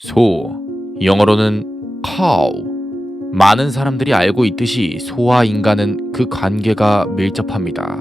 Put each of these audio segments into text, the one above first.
소, 영어로는 cow. 많은 사람들이 알고 있듯이 소와 인간은 그 관계가 밀접합니다.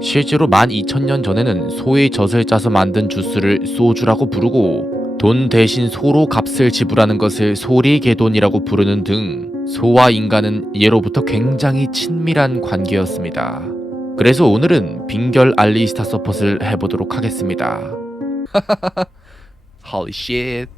실제로 12,000년 전에는 소의 젖을 짜서 만든 주스를 소주라고 부르고 돈 대신 소로 값을 지불하는 것을 소리개돈이라고 부르는 등 소와 인간은 예로부터 굉장히 친밀한 관계였습니다. 그래서 오늘은 빙결 알리스타 서폿을 해보도록 하겠습니다. Holy shit.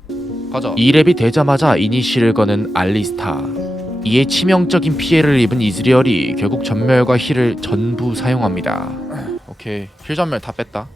가자. 이 랩이 되자마자 이니시를 거는 알리스타. 이에 치명적인 피해를 입은 이즈리얼이 결국 전멸과 힐을 전부 사용합니다. 오케이. 힐 전멸 다 뺐다.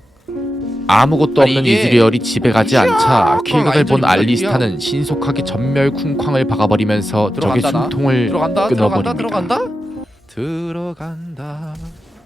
아무것도 아니, 없는 이게 이즈리얼이 집에 가지 않자 킬각을 본 알리스타는 신속하게 전멸 쿵쾅을 박아버리면서 적의 들어간다, 나? 숨통을 들어간다. 들어간다. 끊어버립니다. 들어간다. 들어간다.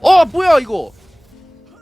어, 뭐야 이거?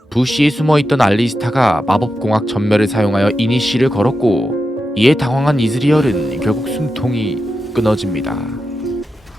부시에 숨어있던 알리스타가 마법공학 전멸을 사용하여 이니시를 걸었고 이에 당황한 이즈리얼은 결국 숨통이 끊어집니다.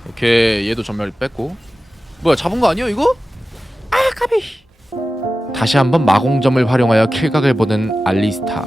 오케이. 얘도 전멸 뺐고. 뭐야, 잡은 거 아니야, 이거? 아, 까비. 다시 한번 마공점을 활용하여 킬각을 보는 알리스타.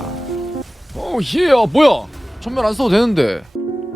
오, 예. 뭐야? 전멸 안 써도 되는데.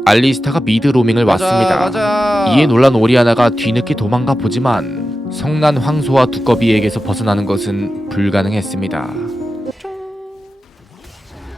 알리스타가 미드 로밍을 가자, 왔습니다. 가자. 이에 놀란 오리아나가 뒤늦게 도망가 보지만 성난 황소와 두꺼비에게서 벗어나는 것은 불가능했습니다.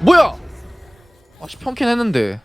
뭐야? 아씨 평캔 했는데.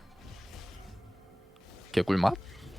개꿀맛?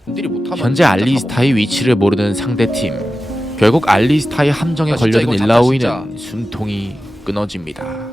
분들이 못하면 현재 알리스타의 위치를 모르는 상대팀. 결국 알리스타의 함정에 아, 진짜 걸려든 이거 잡다, 일라오이는 숨통이 끊어집니다. 가먹어.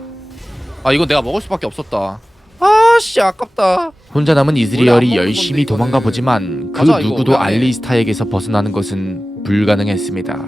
아 이거 내가 먹을 수밖에 없었다. 아씨 아깝다. 혼자 남은 이즈리얼이 먹는 열심히 건데, 도망가 이거는. 보지만 그 이거 누구도. 알리스타에게서 벗어나는 것은 불가능했습니다.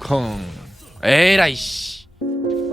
콩. 에라이씨.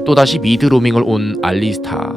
또다시 미드 로밍을 온 알리스타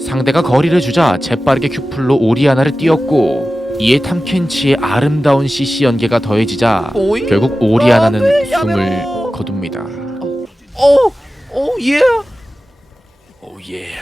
상대가 거리를 주자 재빠르게 큐플로 오리아나를 띄웠고 이에 탐켄치의 아름다운 CC 연계가 더해지자 오이. 결국 오리아나는 안 돼, 숨을 야매로. 거둡니다 오. 오 예. 오 예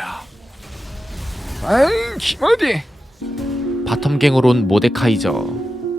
아이 기마디. 바텀갱으로 온 모데카이저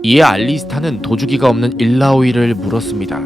이에 알리스타는 도주기가 없는 일라오이를 물었습니다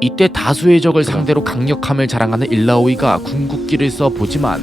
이때 다수의 적을 상대로 강력함을 자랑하는 일라오이가 궁극기를 써 보지만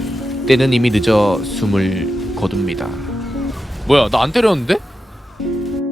때는 이미 늦어 숨을 거둡니다 뭐야 나 안 때렸는데?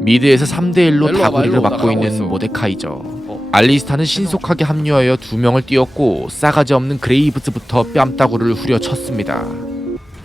미드에서 3대1로 일로 와봐, 다구리를 일로 와. 맡고 나 있는 가고 있어. 모데카이저 어. 알리스타는 신속하게 합류하여 두 명을 띄웠고 싸가지 없는 그레이브즈부터 뺨따구를 후려쳤습니다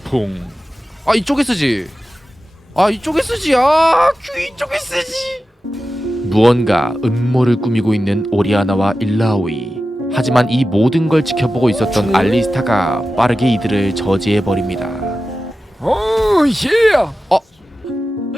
퐁. 아 이쪽에 쓰지. 아 이쪽에 쓰지. 아큐 이쪽에 쓰지. 무언가 음모를 꾸미고 있는 오리아나와 일라오이 하지만 이 모든 걸 지켜보고 있었던 알리스타가 빠르게 이들을 저지해버립니다 오 예. 어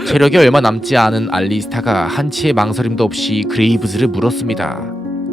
체력이 얼마 남지 않은 알리스타가 한치의 망설임도 없이 그레이브즈를 물었습니다.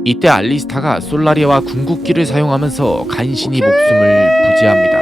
이때 알리스타가 솔라리아와 궁극기를 사용하면서 간신히 목숨을 부지합니다.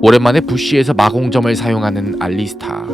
오랜만에 부시에서 마공점을 사용하는 알리스타.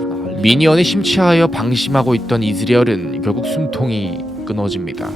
미니언에 심취하여 방심하고 있던 이즈리얼은 결국 숨통이 끊어집니다.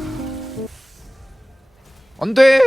안돼.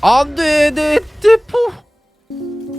안돼 내 대포.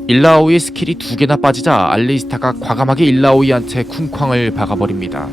일라오이의 스킬이 두 개나 빠지자 알리스타가 과감하게 일라오이한테 쿵쾅을 박아버립니다.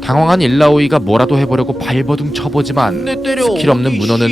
당황한 일라오이가 뭐라도 해보려고 발버둥 쳐보지만. 스킬 없는 이 문어는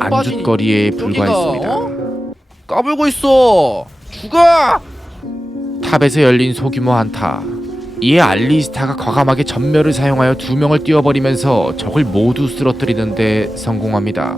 안주거리에 불과했습니다. 어? 까불고 있어. 죽어. 탑에서 열린 소규모 한타. 이에 알리스타가 과감하게 전멸을 사용하여 두 명을 띄워버리면서 적을 모두 쓰러뜨리는데 성공합니다.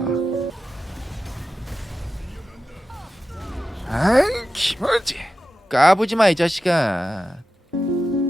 아이 기머지. 까부지 마 이 자식아.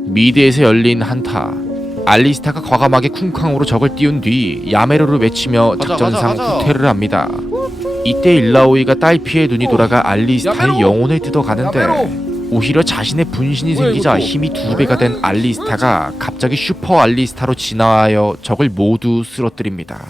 미드에서 열린 한타. 알리스타가 과감하게 쿵쾅으로 적을 띄운 뒤 야메로를 외치며 가자, 작전상 가자, 가자. 후퇴를 합니다. 이때 일라오이가 딸피의 눈이 돌아가 알리스타의 야메로! 영혼을 뜯어가는데 야메로! 오히려 자신의 분신이 생기자 이것도? 힘이 두 배가 된 알리스타가 갑자기 슈퍼 알리스타로 진화하여 적을 모두 쓰러뜨립니다.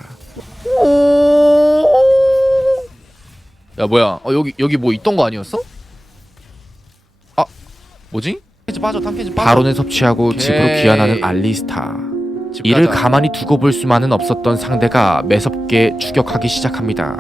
야 뭐야? 어 여기 여기 뭐 있던 거 아니었어? 아 뭐지? 빠져. 바론을 섭취하고 오케이. 집으로 귀환하는 알리스타. 집 이를 가자. 가만히 두고 볼 수만은 없었던 상대가 매섭게 추격하기 시작합니다.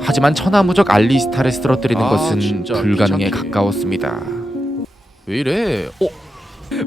하지만 천하무적 알리스타를 쓰러뜨리는 아, 것은 불가능에 귀찮게. 가까웠습니다. 왜 이래? 어?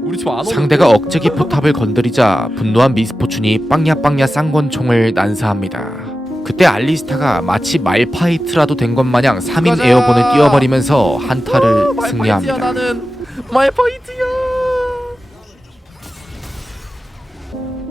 우리 집안 오는데? 상대가 억제기 포탑을 건드리자 분노한 미스포춘이 빵야빵야 쌍권총을 난사합니다. 그때 알리스타가 마치 말파이트라도 된 것 마냥 3인 가자! 에어본을 띄워버리면서 한타를 승리합니다. 나는 말파이트야.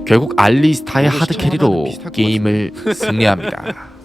결국 알리스타의 이거 하드 시청하면은 캐리로 비슷할 것 게임을 승리합니다.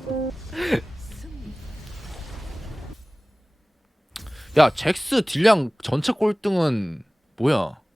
야 잭스 딜량 전체 꼴등은 뭐야?